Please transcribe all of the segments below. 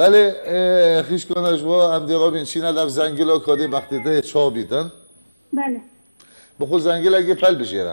Böyle e, Müslümanız veya teolojisini Alexander'e koymak gibi sorgulu. Bu zenginlerce tartışıyor.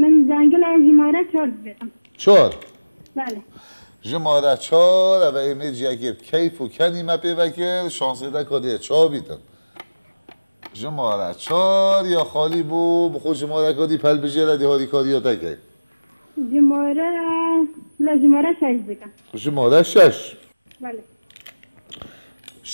Ben zenginler cumhuriyet çocuk. Çok. Cumhuriyet çok. Keyfim sen hadi ve girelim sonsuza koyacak çok. Cumhuriyet çok. Yapmayı bu. Bu cumhuriyetleri kaybediyor. Cumhuriyet. Cumhuriyet. Cumhuriyet. Cumhuriyet. Cumhuriyet.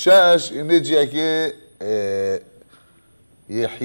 الاساس بجميع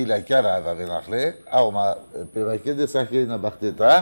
إذا كان على على الكنيسه في الحقيقة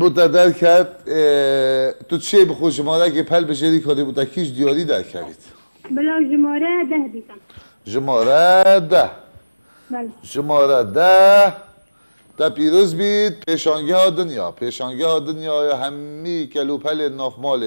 متداولات تكسير خزمائيه بحيث سيف للتركيز في هذا جمهوريات جمهوريات ताकि इसलिए पेशावर पेशावर दिखाया के मुताबिक अफवाज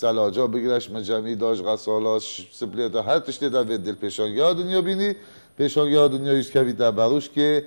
सारा जो भी है उसको जो भी है उसको जो भी है उसको जो भी है उसको जो भी है उसको जो भी है उसको जो भी है उसको जो भी है उसको जो भी है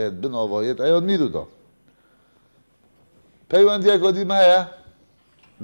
उसको जो भी है उसको Ele é o que vai lá.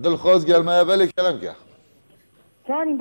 Depois de uma hora, ele está aqui. Como?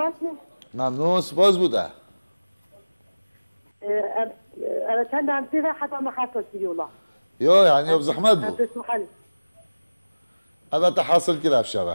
As duas coisas. Ele é よや、よさまじで。あなた、走ってらっしゃる。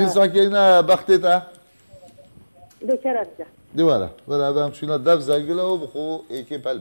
Just like you and I are about to do that. Yeah, but I want you to know that's like you know, it's too much.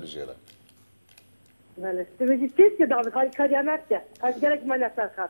その実験室が開催がないって、開催がなかった。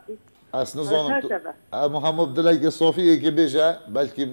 That's the same. I don't know how to do this for you because I like you.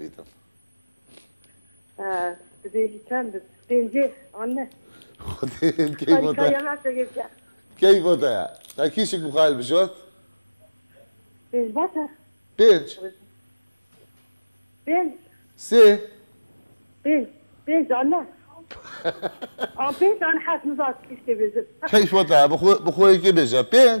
before you do this, like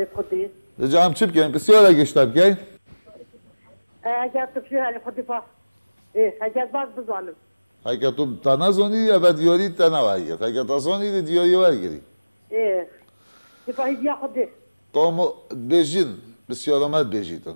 Is that to get the soil you said, yeah? Okay, but Thomas and Nina, that you already said that. That's the person who is here, you're right. Yeah. Como esse ser adulto,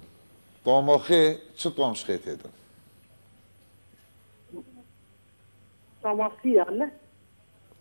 como que se construir.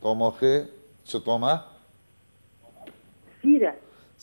Como que se tomar.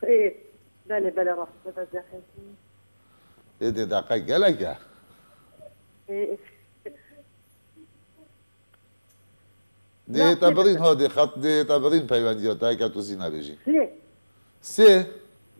tres, la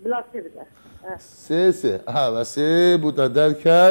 la Se, separa, se evita dançar,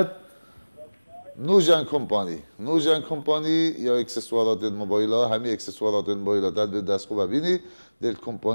usa a proposta ellos componentes, si fuera de Coyán, si fuera de Coyán, el de es el que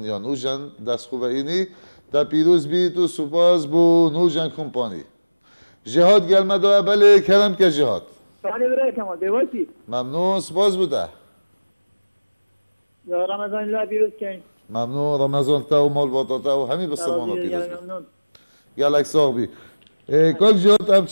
Mateos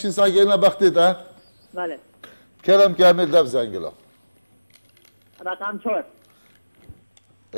que Let us go to the church.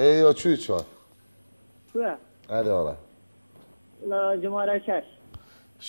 Little Jesus.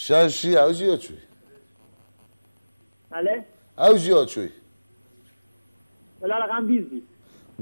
Just the eyes of you. Eyes of you.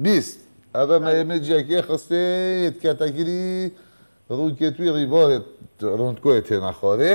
Beat. I don't know if you can get the same thing you can get the same thing you can get the boy. You can get the boy.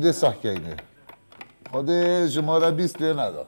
You can get the boy. You can get the boy.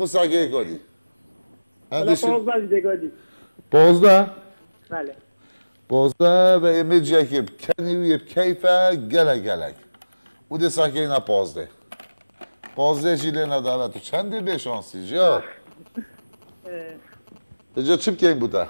o sabia coisa. Agora você não faz coisa aqui. Pousa. Pousa, de repente, aqui. Jardim, feita, galera. O desafio da pausa. Pausa é isso que eu quero. Só que pensou no social. Eu disse que ia mudar.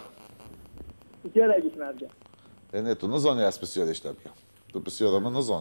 O que era isso? Eu tinha que fazer as pessoas. Eu precisava disso.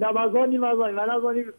Já vai ver, vai ver, vai ver.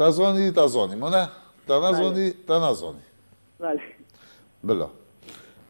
That's one of the best I can have. That's one of the best. Right?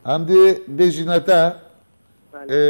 And the reason I got, the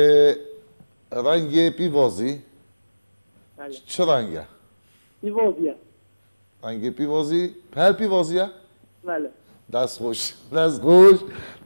right here, he was. So, he was. He was. As he was there, that's this. That's old.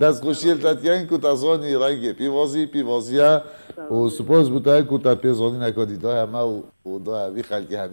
That's the same that yes, put us on the right here, he was here, he was here. He was supposed to die, put us on the right here, but he was here.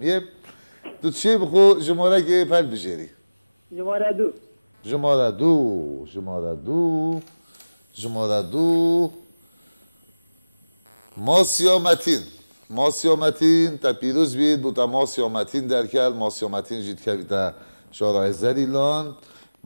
see the words of what I do, but what I do, what I do, what I do. Masiyamati, masiyamati, tabibizi, kuta masiyamati, tabia, masiyamati, tabia. So I was telling that,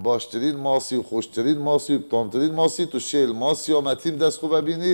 mostri, mostri, mostri, mostri, tabia, mostri, mostri, masiyamati, tabibizi,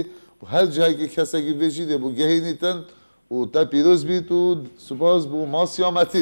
I tried to say something busy, the beginning of that, tabibizi, kuta masiyamati,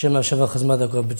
sueños que tenemos una pequeña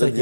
Thank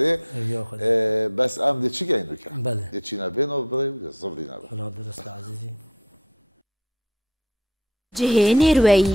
you. دو ات مها رمضان دا ات خسمت هوا دایا بو خوشترین خارنت خوید کردواری و هر واسه همی جورت بجارتیا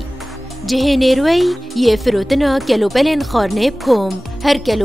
و خارنت دلتت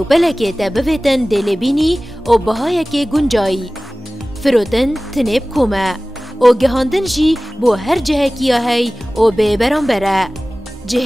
خازیدن دمی تو کیلو اکو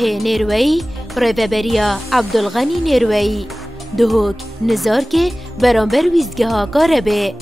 کبابا دا خواستگی اف جور مقابلات همیل گلدا هنه دهوک نزار که برانبر ویزگه کاره به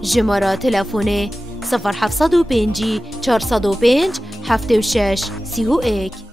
جمارا تلفونه 0705 405 76 31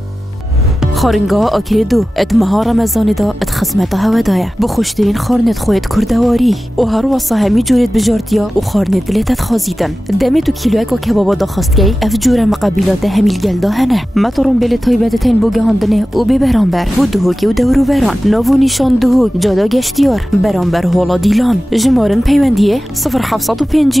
خورنگاه آکری دو ات ماه رمزانی دا ات خسمت هوا دایه بخوشترین خورنت خویت کردواری او هر و همی جورت بجارتیا او خورنت لیتت خوزیدن دمی تو کلوه که کبابا دا خواستگی اف جور مقابلات همیل گلدا هنه ما ترون بلیت های بده بو گهاندنه او بی بران بر بو دو هوکی و دورو بران نوو نیشان دو هوک جادا گشتیار بران هولا دیلان جمارن پیوندیه 0705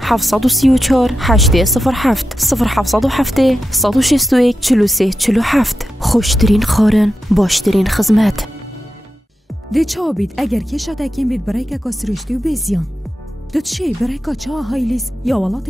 734 807 0707 161 43 47 خوشترین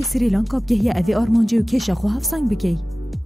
سریلانکا بگه اوی آرمانجی و کشا خو هف سنگ بکی.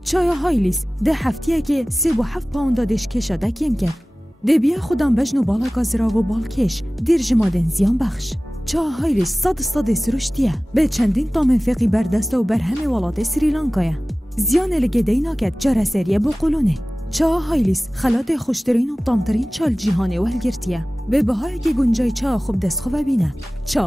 چای هایلیس ده هفتیه که سه و هفت پاوند دادش کشا دکیم کرد. ده بیا خودم بجنو بالا گازرا و بالکش دیر جمادن زیان بخش. چا هایلیس صد صد سرشتیه به چندین تا منفقی بردسته و بر همه ولات سریلانکایه. زیان لگه ناکد. جره سریه بقولونه چا هایلیس خلات خوشترین و طامترین چال جیهانه و هلگرتیه به بهای که گنجای چا خوب دست خوب بینه. چا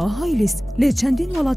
هایلیس لی چندین و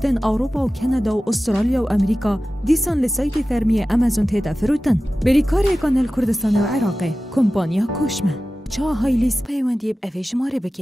کانادا و استرالیا و امریکا دیسان لسایت فرمی امازون تیدا فروتن بریکاری کانال کردستان و عراقه کمپانیا کوشمه. چا هایلیس پیوندی به شماره بکی.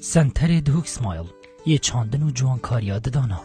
سنتر دوک سمایل یه چاندن و جوان کاریا دانا.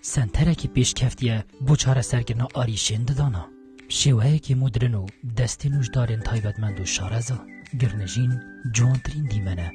سنتره که پیش کفتیه بچاره سرگرنا آریشین دانا. شێوەیەکی مدرن و دەستی نوشدارێن تایبەتمەند و شارەزە گرنژین جوانترین دیمەنە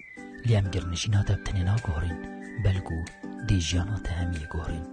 لێم گرنژینا دەبتنێ ناگۆڕین بەلگو دێژیانە تەهەمیە گۆڕین.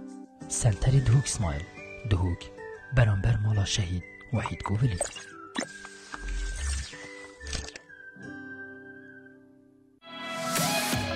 سنتەری دهوک سمایل دهوک بەرامبەر ماڵا شەهید وحید گوڤلی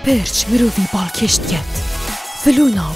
پرچ مروی بالکشت کرد فلونا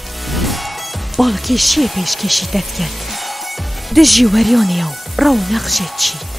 بالکشی پیش کشیدت ده جیوریانی او رو نقشه چید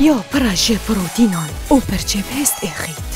یا پراژه پروتینان او پرچه پست اخید.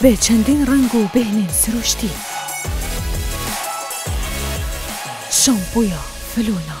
به چندین رنگ و بهنین سروشتی. شامپویا فلونا.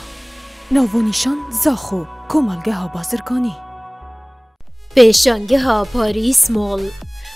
ناوونیشان زاخو کمالگه ها بازرگانی. پیشانگه ها پاریس مول.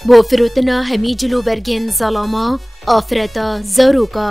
بۆ فرۆتنە هەمی جلوبەرگێن زەڵاما ئافرەتە زەروکە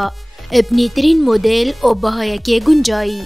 ئەبنیترین مۆدل ئۆبەهایەکێ گونجایی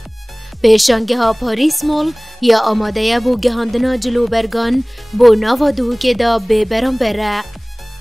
پێشانگەها پاریس مۆڵ یا ئامادەیە بۆ گەهاندنا جلوبەرگان بۆ ناوا دووکێدا بێبەرەمبەرە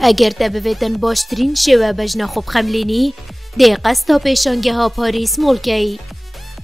ئەگەر تە ببێتن باشترین شێوە بەژنە خۆبخەملینی دێقەستا پێشانگەها پاریس مۆڵکەی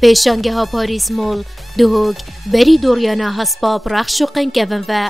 پێشانگەها پاریس مۆڵ دوهۆک بەری دۆڕیانە هەسپا پراخش و قەنکەڤنڤە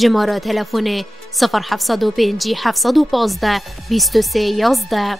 ژمارە تەلەفۆنێ 1950 715 23 11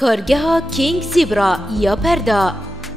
کارگەها کینگ زیبرا یا پەردا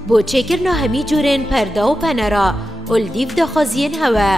بۆ چێکردنا هەمی جۆرێن پەردا و پەنەرا ئۆلدیف دەخوازیێن هەوە.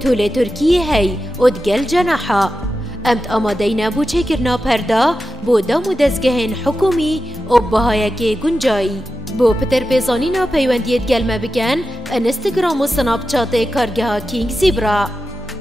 تولێ تورکیە هەی ئۆدگەل جەنەحا. ئەمت ئامادەینە بۆ چێکردنا پەردا بۆ دەم و دەستگەهێن حکومی ئۆ بەهایەکێ گونجایی بۆ پتر پێزانینا پەیوەندیت گەلمە بکەن ئەنستگرام و سناپچاتێ کارگەها کینگ زیبرا.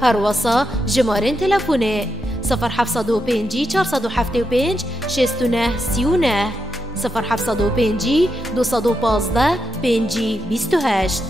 هەروەسا ژمارەن تەلەفۆنێ 1950 475 69 39 1950 215 5 28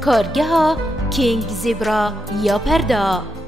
کارگەها کینگ زیبرا یا پەردا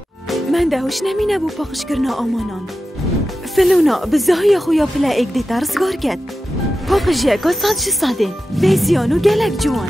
من دهوش نمینه بو پاقشکرنا آمانان. فلونا بزاهای خویا پلا ایک دی ترس گار کد پاقش یکا ساد شی ساده. بیزیانو گلک جوان.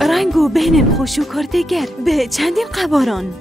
رنگ و بهنن خوش و کارتگر به چندین قباران.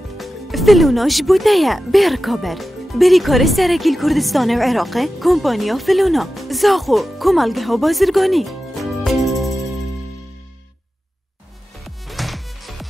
فلوناش بوده بر کابر بریکار سرکیل کردستان و عراق کمپانیا فلونا. زاخو کمالگه و بازرگانی.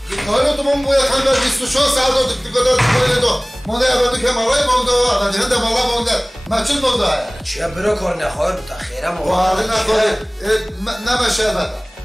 خیلی دوباره باید که من دیستو چه سال دو دقت من دیگه دیکه مالی بام داد، از جهان من. نه مشعل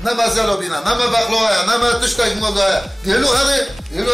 نه مازلوبین، نه دیلو هره دیلو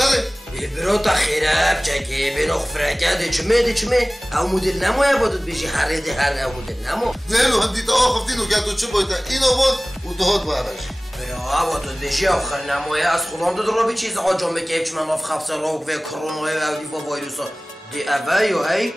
برو تا خیره بچکی بینو خفرکه دیچمه دیچمه او مدل نمو یا بادت بیشی؟ هره دی هر او مدل نمو. Gelu hadi ta akhaftin u gato çu boyta. İno bod u dohot bayaş. برو بادت بیشی آخر نمو یا از خودم دو رو بی چیز. بکیب چمن آف خبس روک و کرونوی و اولیفا وایروسا دی اوه یو هی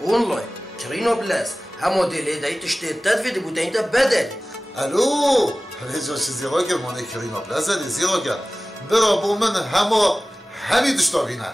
اونلاین کرینو بلس. هم مدل دی تشتید تد ویدی بوده این تا بدل. الو چیزی را که مانه کرینا بلزه دیزی را که. برا بو من همه همی دشتابینه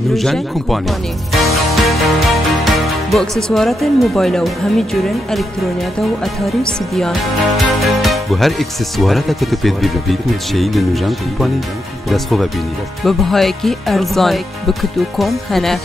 نوژن کمپانی. با اکسسوارات موبایل و همی جورن الکترونیات و اتاری و سیدیان. بو هر اکسسوارات که تو پید بی ببید متشهی لنوژن کمپانی دست خوب ببینی به بهایکی ارزان به کتو کم هنه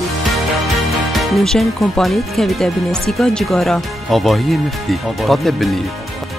نوژن کمپانی که بیده بنسیگا جگارا آواهی مفتی. قاطع بنی.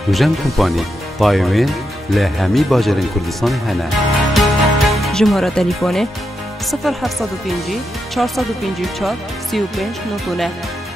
نوژن کمپانی تایوین لهمی باجرین کردستان هنه جمهورا تليفونه 0750 454 35 نوتونه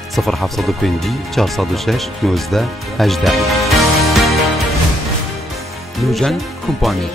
0750 406 19 18 نوژن کمپانی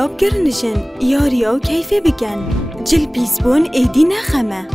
بلاب گرنشن. یاریا و کیفه بگن جل پیسبون ایدی نخمه.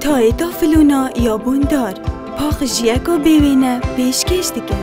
تا ایتا فلونا یا بوندار پاخشیک و ببینه پیشکش دیگه.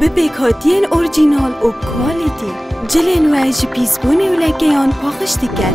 به پیکاتین اورجینال و کوالیتی. جلن ویج پیسبون ولکیان پاخش دیگه.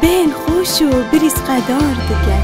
بین خوش و بریز قدار دیگه.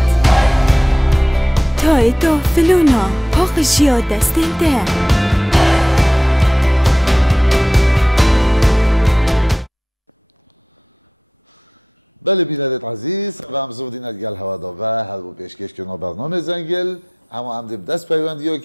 تا ایتا فلونا پاخشیا دستین ده.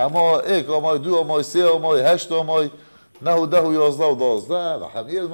a moj teta, moj drugo, moj sile, moj nešto, moj najudaju je svoj bol, sve na na krivu.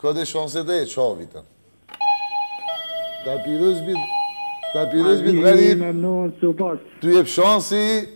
koji su se gledali Kad bi uzmi, kad bi uzmi, kad bi uzmi,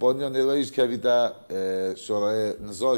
but there is that that so so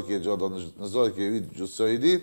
you. so so so you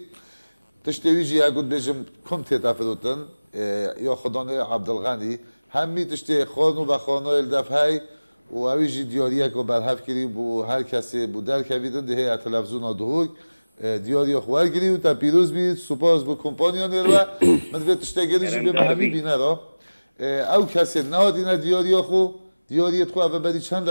just to see how this is complicated and so for the other thing I think still for the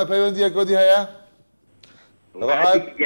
I over there. But I asked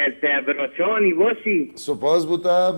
about Johnny the guy?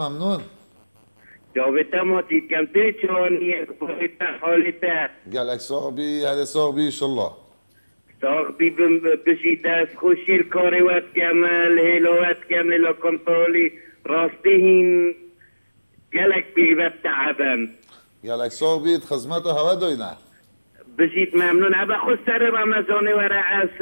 So, they tell me he's got big Johnny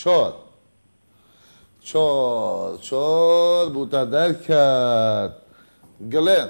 что? Что? Что? Куда-то Глеб,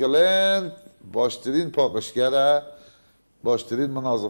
Глеб, пошли, пошли, пошли, пошли,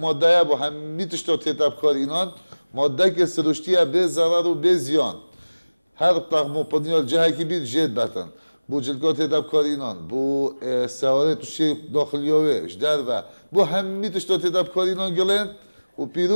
Moda, moda, isso é toda a forma. Moda de cirurgia, dois anos de cirurgia. Alta, porque é jazz que se trata. O estudo da forma. Essa é a ciência da forma. Moda, isso é toda a forma. Thank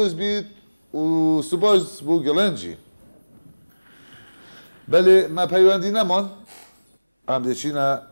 you.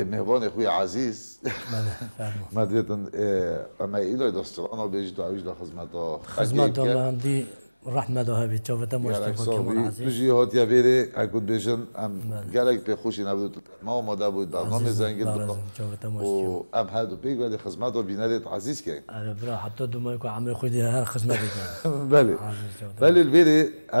mire a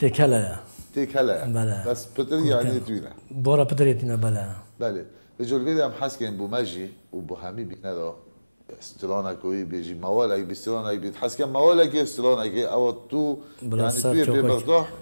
because because Thank you.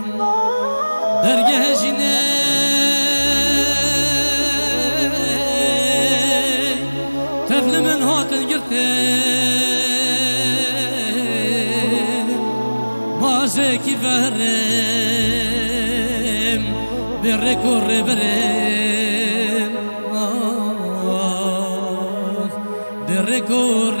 Jesus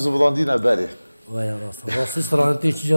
absolument tout à fait avec l'exercice de la piste.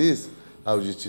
Thank you.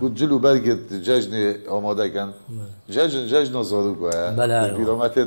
et qui de de de je suis en train de faire des choses de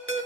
faire.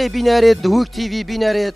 بله بینرید دهوک تیوی بینرید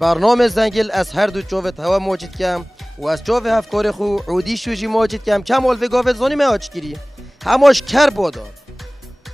برنامه زنگل از هر دو چوفت هوا موجود کم و از چوف هفکار خو عودی شوجی موجود کم کم و گاوت زانی آچ گیری هماش کر بادا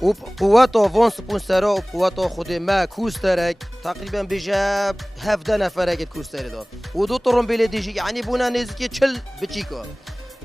و قوت وان سپون سرا و قوت خود ما کوسترک تقریبا بیجه هفده نفر اگه کوستره داد و دو طرم بیلی دیجی یعنی بونا نزدیک چل بچیکا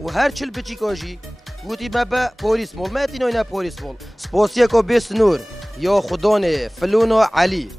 و هر چل بچیکا جی گوتی بابا پلیس مول ما اینا پلیس مول سپاسیه کو بیس نور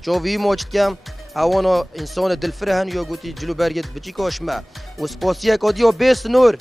چووی موجد کم اوانا انسان دلفرهن یا گوتی جلو برگت بچی کاشما و سپاسیه کادیو بیس نور.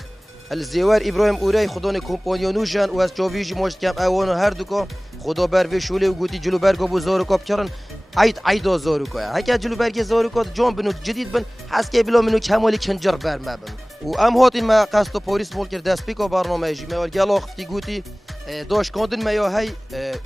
الزیور ابراهیم اوری خدان کمپانیانوشن و از چوویجی موجد کم اوانا هر دوکا خدا بر وی شوله و گوتی جلو برگا بو زارو کرن. عید عید زارو که. هکا جلو برگ زارو کاد جان بنو جدید بن. حس که بلا منو کمالی کنجر بر ما بن. و ام هاتین ما قصد پلیس مول کرد. دست پیکا برنامه جی. ما گلا گوتی. داش کندن یا هی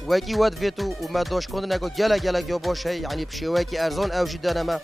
وکی ود ویتو و ما داش کندن اگه گلا گلا یا باش هی یعنی بشوکی ارزان اوجی دنما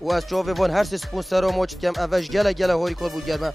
و از چاوه وان هر سپونسر موجود کم اوج گلا گلا هوری کار بود گرما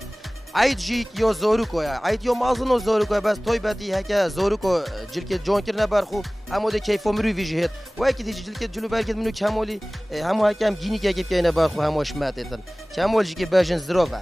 عید جی یا زاروکو یا عید یا مازن و زاروکو بس توی بتی هکا زاروکو جلک جان کرنه برخو اما ده کیف مروی ویجهت و اکی دی جلک جلو برگت منو کمالی همو هکم گینی که کیف کینه برخو هماش ماتتن کمال جی که بجن زراوه.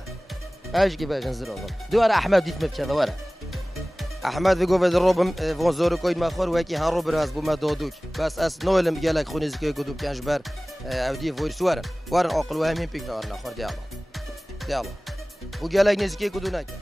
اش که بجن زراوه. دوار احمد دیت مبچه دواره. احمد بگو ود روبم آه، وانزور کوید ما خور وکی هر روبر از بوما دودوک بس اس نولم گلک خونیز که گدوب کنج بر آه، أو دی فور سوار. وارن عقل و همین پیک نخور. دیالا دیالا بو گلک نزکی گدو نکن.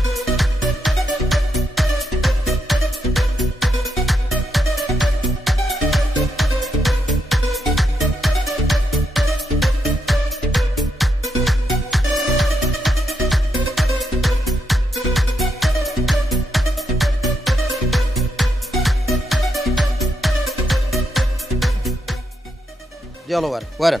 ورا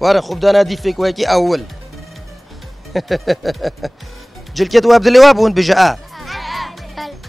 ورا خوب دانا دي فيك واكي أول. جلكيت وابد اللي وابون بجاء آه.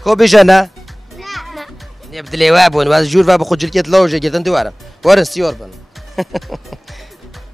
خو بجانا لا. يبد اللي وابون واز جور فاب خو جلكيت لو جت انت وارن. ورا سيور بن.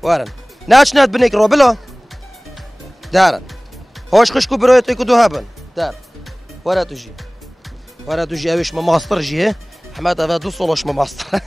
ورا ناش نات بنيك روبلو دارن. هوش خشكو برويتو يكو دوهابن دار. ورا تجي ورا تجي اويش ما ماستر جي حماده هذا دوصولوش ما ماستر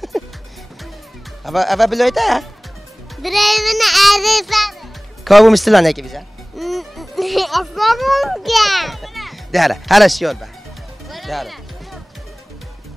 افا بلويتا برای من عرفه كابو مستلان هيك بيزا اصلا ممکن دارا هلا سيور بقى دارا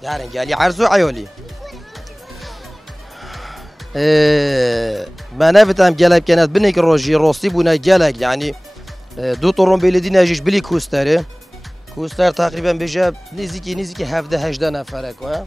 دارا قال عرزو عيولي ما نفتهم قالك كانت بنك روجي روسي بونا قالك يعني دو طرون بلدي ناجيش بلي كوستاري كوستار تقريبا بيجا نزيكي نزيكي هفده هجده نفرك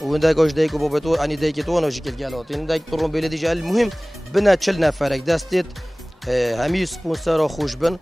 ها وندا گوش دیگه بابتو انی دیگه تو نوشی کل گلات این دیگه طرون بلدی جال المهم بنا نفرك دستت اه، همی سپونسر خوش بن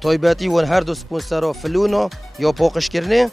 تایباتی ون هر دو سپونسر فلونو یا پاقش کرنه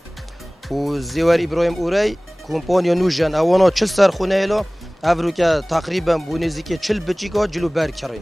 و زیور ابراهیم اوری کمپانیا نوجن اوانا چل سر خونه ایلا افرو که تقریبا بو نزدیک چل بچیکا جلو بر کرین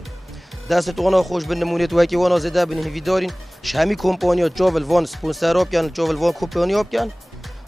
دست وانا خوش بن نمونیت وکی وانا زده بن هیوی دارین ش همی کمپانیا جاول وان سپونسر ها بکن جاول وان کمپانیا بکن بر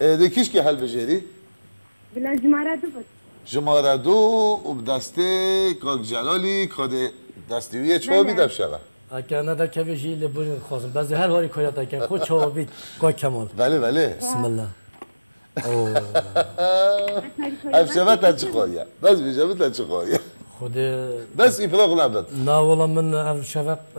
Elle est différente de ce que Je prends la tour, passer, comme ça, donner, donner, enseigner, tu as envie d'argent.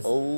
Thank you.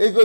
Et eux,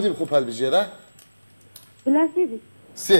c'est.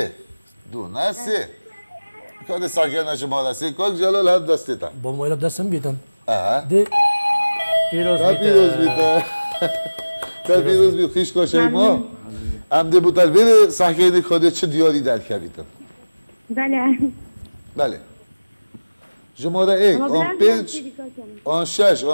C'est c'est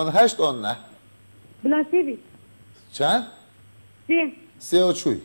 c'est Seriously. Seriously.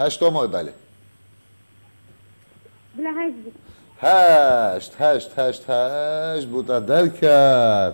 That's the whole thing. Nice, nice, nice, nice. We got like that.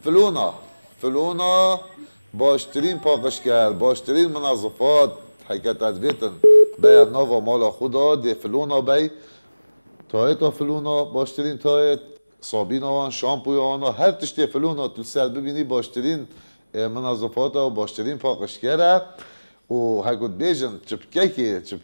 Three up, three up. Verse 3 for the sky, verse 3 as a four. I got that. I got that. I got that. I got that. I got that. I got that. Everything uh, the different uh, second universities, and uh, the Bobo you,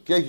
that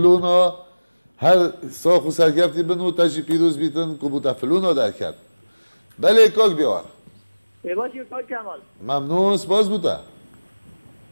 there on. How you the with the Camino. Then it goes there. Them.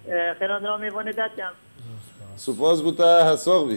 Yeah, you know. ويجد زوجي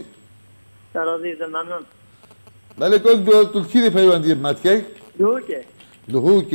كما يجد معه ولكن يكفيه فيوجد حتى يريد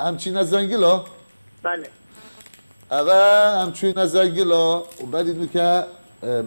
أن تنزل له هذا في مزاج ذلك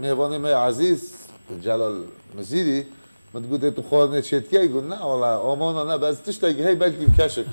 جرح عزيز جرح عزيز كده تفاضل شكل بالحرارة أنا بس تستدعي بس تكتسب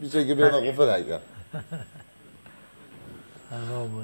تستدعي بالحرارة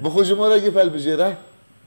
وفي جمالة جبال بزيارة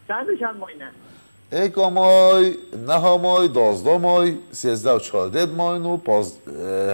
Digo hoy, I'm hoy, hoy, hoy, since I said they want to post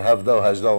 after I said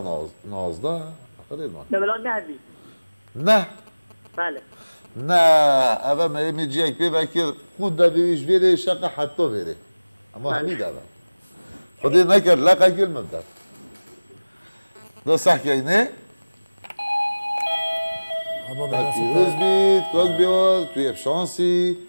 Thank you.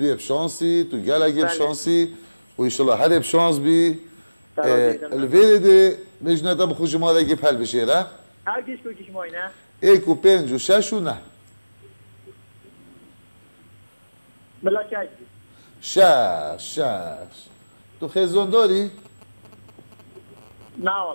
يدفع فيه الدرج يدفع فيه ويصير عدد سؤال به الغير به بالنسبة لهم مش ما يجب هذه الصورة يكون بيت يستشفى ساعة ساعة وتزوجي نعم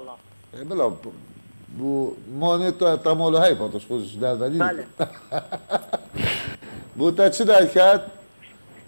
أعتقد أن هذا مش مش مش مش مش مش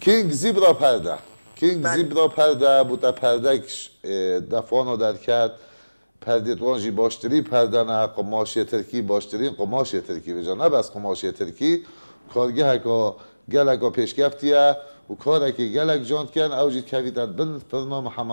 في بذكرى فائدة في بذكرى فائدة بتا فائدة تفضل كان هذه كوش كوش في فائدة أعطى مرشي تكتير كوش في مرشي تكتير أرس مرشي تكتير فجاء جالا كوش كاتيا ولا يقول أن شركة أو شركة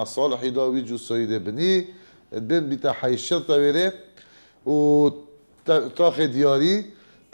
مصالح إدارية السير البيت بتاعها السنتر ويست وقابل إداري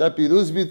لكن يوسف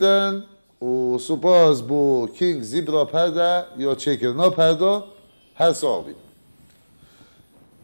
c'est pas, c'est très maigre, c'est pas ça.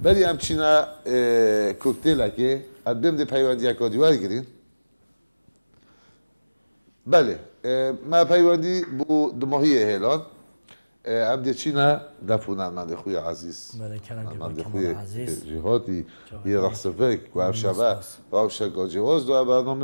Mais effectivement, c'est démontré à peine de commentaires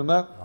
Thank you.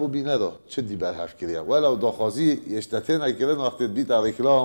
الحرب الأول ولا تخافين ستجد بما إسلام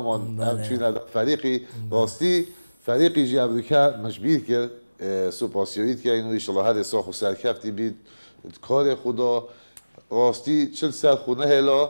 فلكي تسليم فلكي تعرفها شيكا سوبرسيكا تشرح هذا الصفحة فاتكي ذلك هو تسليم شيكا بناية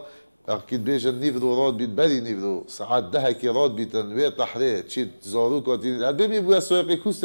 الكثير في في بيت حتى في أرض البحر غير الناس القدس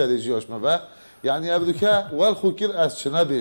يعني الإنسان واقف كلمة سؤال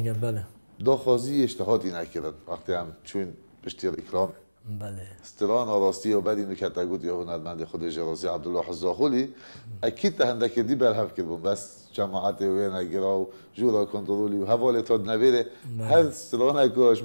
Yes,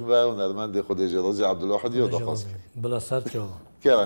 but I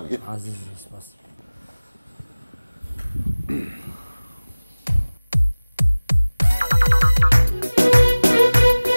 think the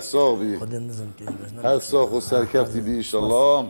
做一些，还有做一些这个什么，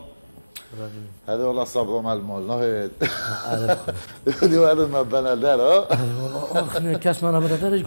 什么什么什么，然后，这个我都看不到，我，这个我都看不到。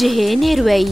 جهێنێروەی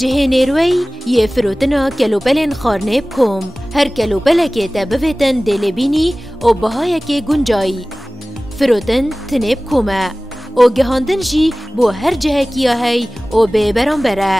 جهێنێروەی یێفرۆتنە او خارنێب جی بو کەلوپەلەکێتە ببێتن دێلێبینی ئۆ او گونجایی فرۆتن تنێب کۆمە ئۆگەهاندن و بۆ هەر جەهەکیە هەی ئۆ بێ بەرامبەرە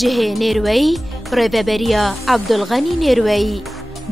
جهێ نێروەی ڕێبەبەریە عەبدولغەنی نێروەی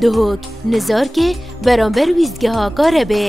دهۆک نزارکێ بەرامبەر ویستگەها کارە بێ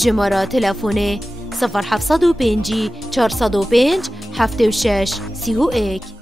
تلفونه تەلەفۆنێ 1950 405 76 31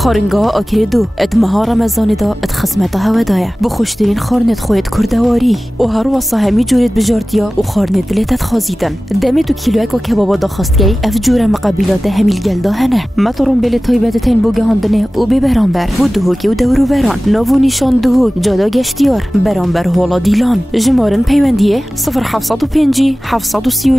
خارنگاه آکری دو ات مها رمزانی دا ات خسمتا هوا دایه بو خوشترین خارنت خوید کردواری و هر واسه همی جورید بجارتیا و خارنت دلیتت خازیدن دمی تو کیلویک و کبابا دا خواستگی اف جور مقابلات همیل گلدا هنه مطرون بلی تایبتتین بو گهاندنه و بی برانبر بو دهوکی و دورو بران ناو نیشان دهوک جادا گشتیار برانبر هولا دیلان. جمارن پیوندیه صفر حفصد و پنجی حفصد و سی و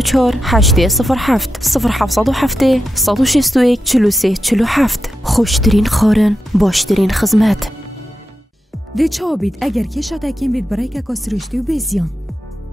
چار هشته صفر هفت صفر حفصد و هفته صد و شست و ایک چلو سه چلو هفت خوشترین خارن باشترین خدمت. ده چا بید اگر کشا تکیم بید برای که کسرشتی و بزیان.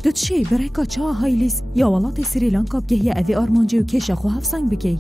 دو چی برای که چا هایلیس یا ولات سریلانکا بگه اوی آرمانجی و کشا خو هف سنگ بکی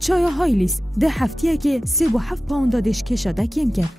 چای هایلیس ده هفتیه که سه و هفت پاوند دادش کشا تکیم کرد.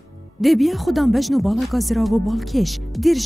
ده بیا خودم بجنو بالا گازرا و بالکش دیر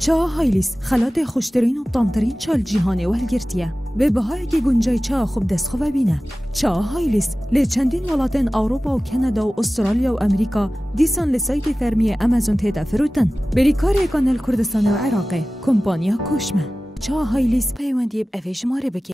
چا هایلیس و خلات خوشترین و طامترین چال جیهانه ولگرتیه. به بهای که گنجای چا خوب دست خوب بینه. چا هایلیس لی چندین ولاتن اروپا و کانادا و استرالیا و امریکا دیسان لسایت فرمی امازون تیدا فروتن بری کار کانال کردستان و عراقه کمپانیا کوشمه. چا هایلیس پیوندی اوی شماره بکی.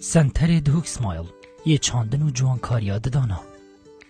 سنتر دهوک سمایل یه چاندن و جوان کاریا دانا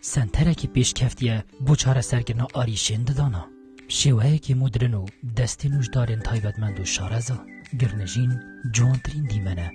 سنتره که پیش کفتیه بو چاره سرگرنا آریشین دانا شێوەیەکی مدرن و دەستی نوشدارێن تایبەتمەند و شارەزە. گرنژین جوانترین دیمەنە.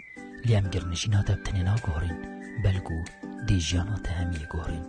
لیام گرنژینا دەبتنێ ناگۆڕین بەلگو دێژیانە تەهەمیە گۆڕین.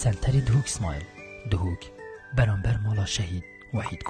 سنتەری دهوک سمایل دهوک. بەرامبەر ماڵا شەهید وحید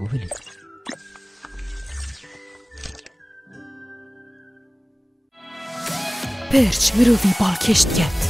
پرچ مروی بالکشت کرد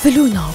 فلونا.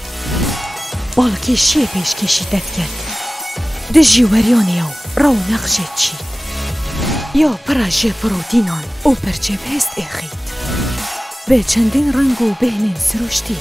بالکشی پێشکەشی دەتکرد دژی وەریۆنیە و ڕەونەقشێت چی؟ یا پڕەژێ پرۆتینان و پەرچێ پێست ئێخیت بێ چەندین ڕنگ و بێنین سروشتی.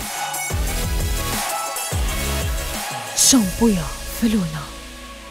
شامپویا فلونا.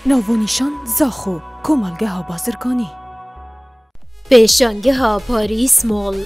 ناوونیشان زاخو کۆمەلگەها بازرگانی. پیشانگه ها پاریس مول.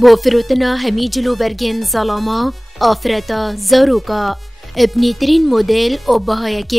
بو فروتنا همی جلو برگن زلاما آفرتا زاروکا. ابنیترین مدل و بهایک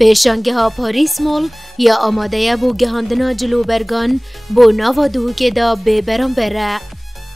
گنجایی پیشانگه ها پاریس مول یا آماده بو گهاندنا جلو برگان بو ناوا دوهوکه دا به بران بره.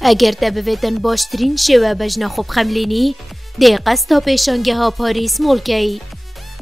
اگر تبویتن باشترین شوه بجنا خوب خملینی ده قستا پیشانگه ها پاریس مول کی.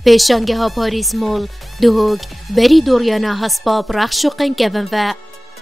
پیشانگه ها پاریس مول دوهوک بری دوریانا هسپاپ رخش و قنکون و.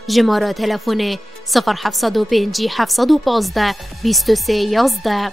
جمارا تلفون 0705 715 23 11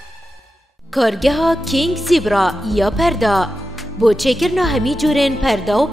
کارگه ها کینگ زیبرا یا پردا. بو چکرنا همی جورن پردا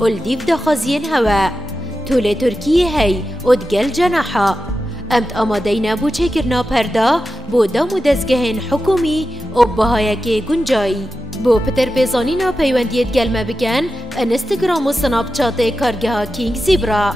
و دخازین هوا طول ترکیه هی ادگل جناحا امت آمادینا بو چکرنا پردا بو دام و دزگهن حکومی و بهایک گنجایی بو پتر بیزانینا پیوندیت گلمه بکن انستگرام و سناب چات کارگه ها کینگ زیبرا.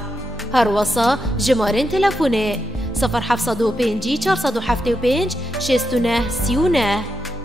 هر وصا جمارن تلفونه صفر حفصد و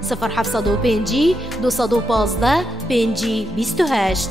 پنجی چارصد و هفته و پنج شست و نه سی و نه صفر حفصد و پنجی دو صد و پازده پنجی بیست و هشت.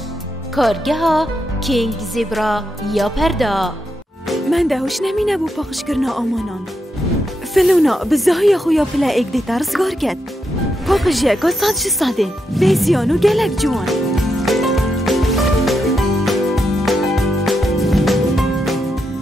کارگه ها کینگ زیبرا یا پردا من دهوش نمی نبو پاخش کرنا آمانان. فلونا بزاهی خویا پلا ایک دی ترزگار کد پاخش یکا ساد شی بیزیانو گلک جوان.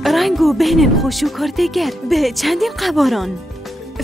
رنگ و بهنن خوش و کارتگر به چندین قباران.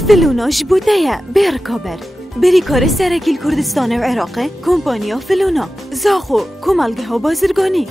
فلوناش بوده برکابر بری کار سرکیل کردستان و عراقه کمپانیا فلونا. زاخو کمالگه ها بازرگانی.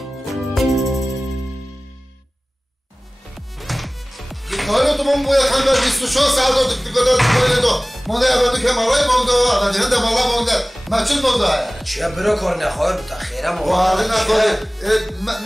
کاری تو من باید هم در 26 سال دو دکتر کاری دو ما در ابدو که مرای مانده و آدنی هم در ما چون مانده. آیا؟ چیه برا کار نخواهی بود خیره مانده واقعی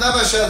نمشه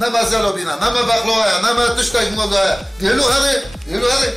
مشهد نه مزلو بینا نه بقلایا نه تشتک مالدایا گلو هره گلو هره.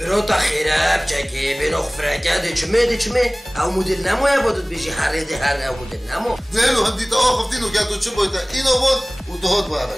برو تا خیره بچکی بینو خفرکه دیچمه دیچمه او مدل نمو یا بادت بیشی هر ده هر او مدل نمو. دلو هم دیتا آخفتین و گتو چه بایتا اینو بود و دهات باید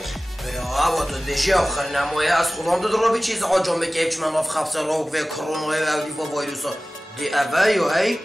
برا تو دژی آخر نمایه از خودم داد رو به چیز. آجام بکیب چه من آف خفص روک و کرونا و اولی و وایروسا دی اوه یا هی؟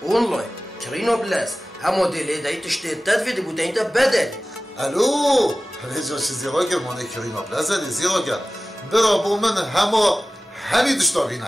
اونلاین کرینو بلس همو دلی دایی تشتی تد ویدی بوده این تا بدل الو؟ رجا چیزی ها که مانه کرینا بلزه دیزی ها که برا با من همه همی دشتا بینه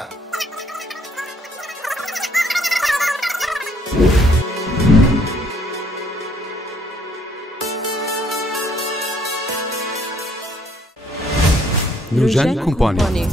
نوژن کمپانی.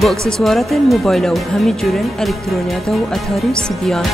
با اکسسوارات موبایل و همی جورن الکترونیات و اتاری و سیدیان.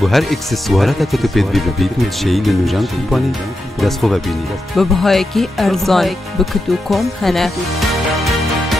بو هر اکسسوارات که تو پید بی ببید و تشیی لنوژن کمپانی دست خوب ببینی به بهایکی ارزان به کتو کم هنه.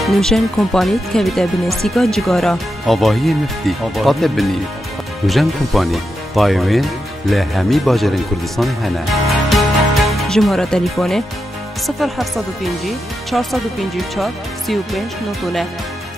نوژن کمپانی که بنسیگا جگارا. آواهی مفتی قاطع بنی. نوژن کمپانی تایوین لهمی باجرین کردستان هنه. جمهورا تليفونه 0705 454 35 نوتونه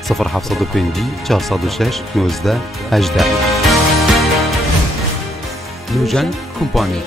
0705 406 19 18 نوژن کمپانی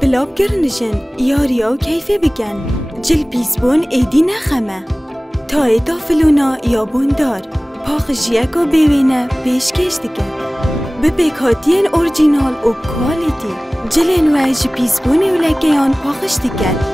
بلاب گرنشن یاریا و کیفه بکن. جل بیزبون ایدی نخمه. تا ایتا فلونا یا بوندار پاخشیه که بیوینه پیشکش دکن به بکاتین اورجینال و کوالیتی. جلن ویج پیس بونی ولگیان پاکش دیگد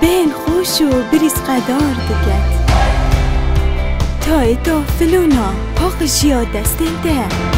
بین خوش و بریز قدار دیگد تا ایتا فلونا پاخش یاد دستین ده.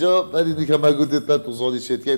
Então, a única mais necessária que eu sei que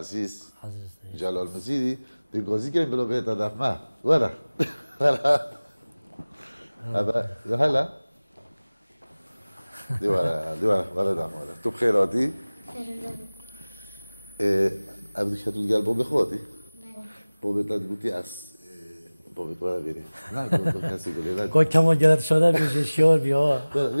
これもよろしくお願いします。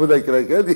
would have said, baby,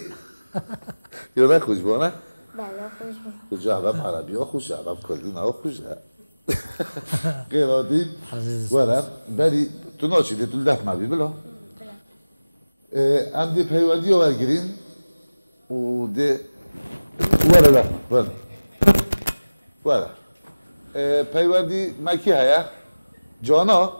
you know, he's like,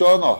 Sonra.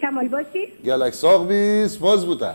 can I go zombies, what's with them?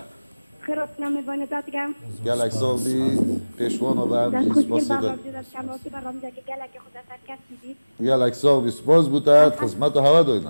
Yeah, so it's supposed to be done for some other others.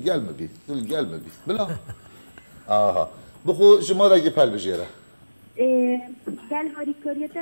Anche e, Sumara ile tartıştık. E, ben tabii tabii ki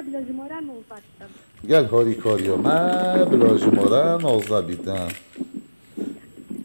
Güzel konuşuyorsun.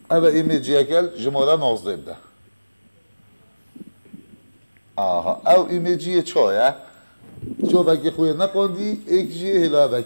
Hani İngilizce'de Sumara başladı. Her gün bir şey sonra bu dönemde bu yılda o bir tek sihirlerle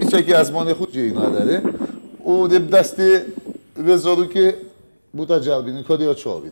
bir tek yazmada bir tek sihirlerle o yılda sihir ve soru ki bu da geldi. Tabii yaşıyoruz.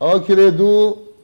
Altyazı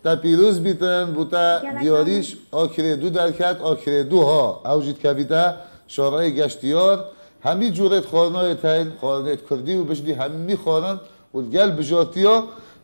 tabiiz bir de bir de yeriz altyazı zaten altyazı o aslında bir de sonra yazıyor hadi şöyle koyma yeter sonra kopuyor bir de bir sonra gel bir zaten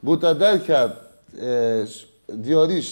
bu kadar var yeriz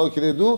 altyazı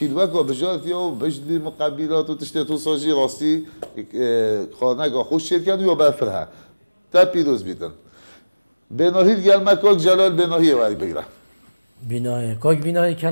enquanto a gente investiga a vida de diferentes pessoas assim, investigando o nosso capítulo. Então, a gente jak.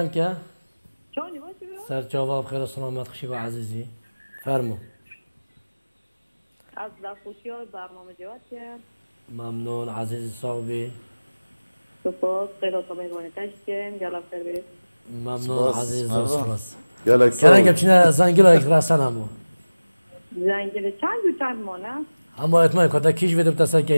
ciudad. Yeah.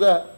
de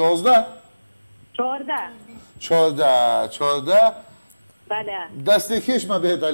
goes up. Because, uh, that's the. The.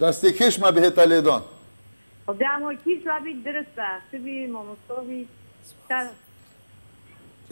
That's the.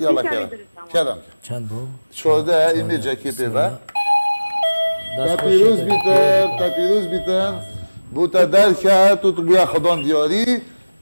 Yeah, coisa é específica. A música, a música, muitas vezes é algo que eu acho ali,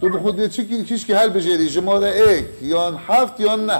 ele poderia que identificar com ele, se mora dele, não é fácil, não.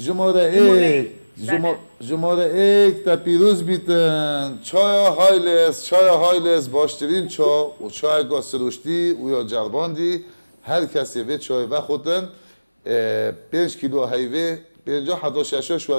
Se mora dele, se mora dele, está turística, só bailes, só bailes, gosto de chão, só gosto de espírito, já foi dito. altre situazioni da poter studiare e da fare se se c'è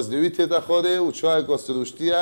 da fuori in cioè da se ci dia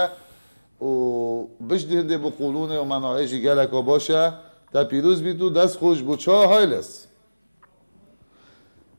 questo è il comune ma da dire che tu da su su cioè altres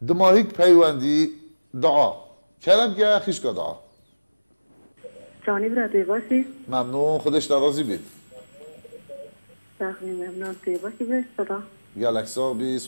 dopo il quello di da cioè che ha questo Sarebbe che questi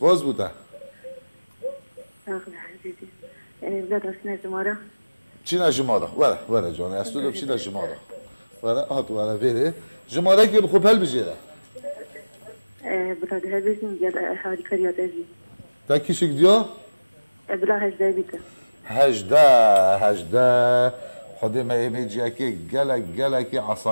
Thank.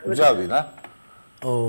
da سيديا هذا هذا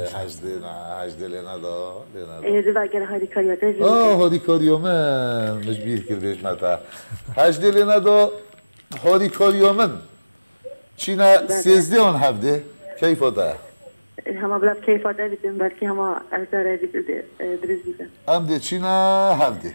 طبيعي سيدي كانت كانت كانت صارت هذا الفيلم كان صار يوم كان تفوز فرنك مساعدة اه اوديتوريوم از این ادا اودیتوریوم چینا سیزیون هستی چه بوده هستی چینا هستی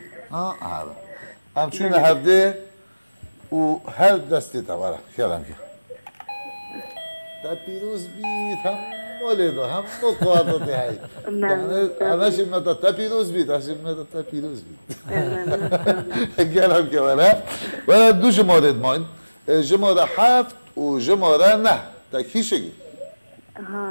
هستی هستی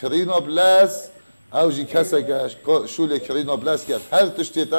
Sharina Plus, Aż zawsze też gorszy jest chyba nasza artystyczna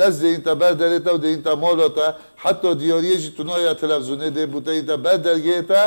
Nasi to będą metody na wolę, to akordeonistów, które teraz będzie tutaj to będą wielka.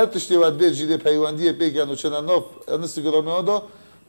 Artyści na tej chwili tej łatwiej to się na to de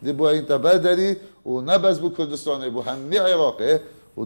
Tylko i to będą i teraz de jest to białe.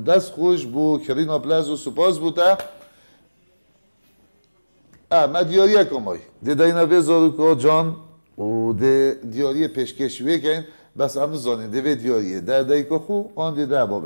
Nas jest czyli tak nasi symboli de Tak, a nie jest to. Widzę, że to jest to. de, de líderes que explica das nossas igrejas. Eu estou muito obrigado.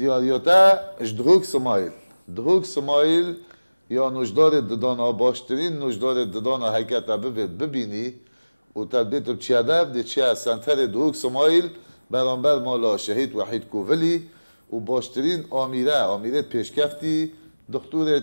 Yeah, you're not. It's the roots of my, roots of my Я представляю, что там обочка, и представляю, что там она когда-то Поэтому вчера, вчера, сахары будет самой, наверное, моя середочка купили, пошли, смотрели, это представки, доктора,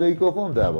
Thank you.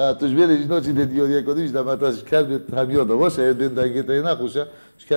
parte viene entonces de que el periodista Mateo Chávez había negocio de que está una cosa que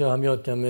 Thank you.